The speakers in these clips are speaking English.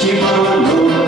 te mandou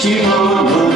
keep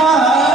Ha!